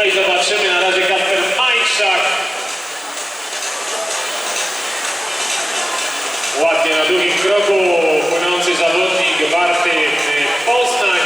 No i zobaczymy na razie Kasper Majczak. Ładnie na długim kroku płynący zawodnik Warty y, Poznań,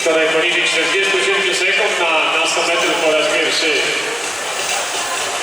wczoraj poniżej 47 sekund na, na 100 metrów po raz pierwszy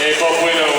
y, popłynął.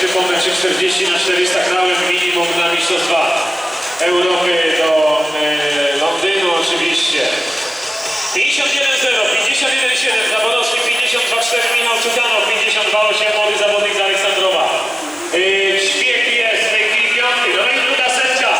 Wrocław. e, Przypomnę 3,40 na 400 grałem minimum na Mistrzostwa Europy do e, Londynu oczywiście. 51-0, 51-7, Zawodowski 52-4, Michał Czukanow 52-8, młody zawodnik z Aleksandrowa. Yy, Śpiech jest w tej chwili piątki, no i druga setka.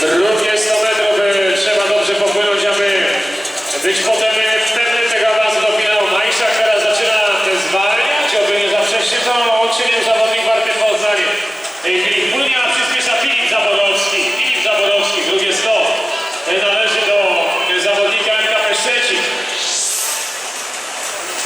Drugie 100 metrów yy, trzeba dobrze popłynąć, aby być potem yy, pewny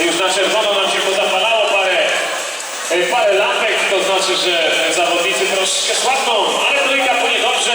Już na czerwono nam się pozapalało parę, yy, parę lampek, to znaczy, że zawodnicy troszkę słabną, ale trójka płynie dobrze.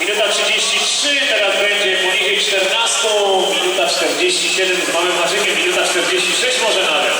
Minuta 33, teraz będzie poniżej 14, minuta 47 z małym haczykiem, minuta 46 może nawet.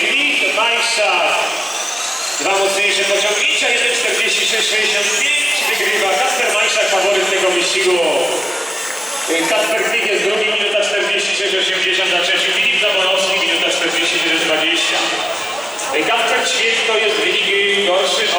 Klik, Majszak, dwa mocniejsze pociągnięcia, 1,46,65 wygrywa Kasper Majszak, faworyt tego wyścigu. Yy, Kasper Klik jest drugi, minuta 47,20. Yy, Kasper Ćwiek to jest wynik gorszy.